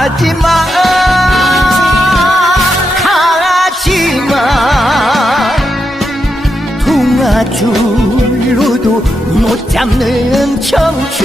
하지마. 가지마. 동아줄로도 못 잡는 청춘.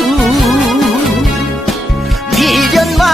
미련만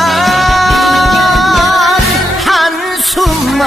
한숨만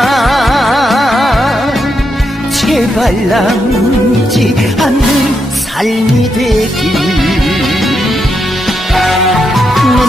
제발 남지 않는 삶이 되길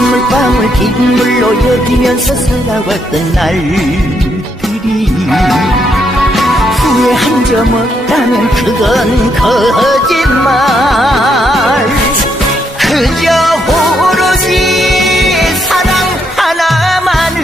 물방울 빗물로 여기면서 살아왔던 날들이 후회 한 점 없다면 그건 거짓말. 그저 오로지 사랑 하나만을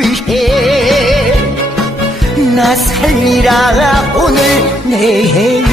위해 나 살리라 오늘 내일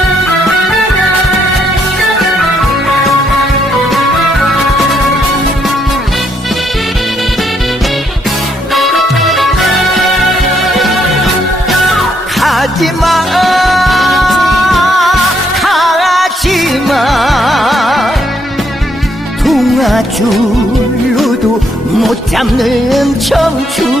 동아줄로도 못 잡는 청춘.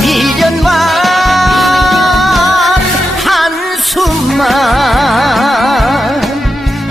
미련만 한숨만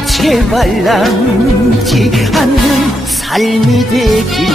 제발 남지 않는 삶이 되길.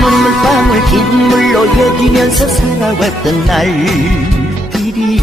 눈물방울 빗물로 여기면서 살아왔던 날들이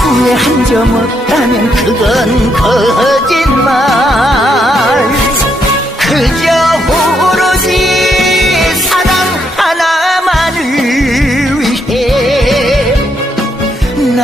후회 한 점 없다면 그건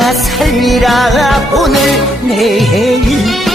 나 살리라 오늘 내일도.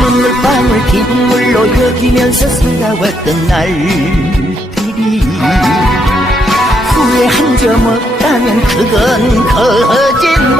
눈물방울 빗물로 여기면서 살아왔던 날들이 후회 한 점 없다면 그건 거짓말.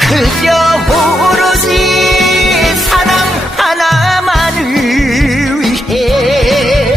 그저 오로지 사랑 하나만을 위해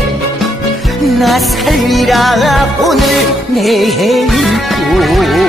나 살리라 오늘 내일도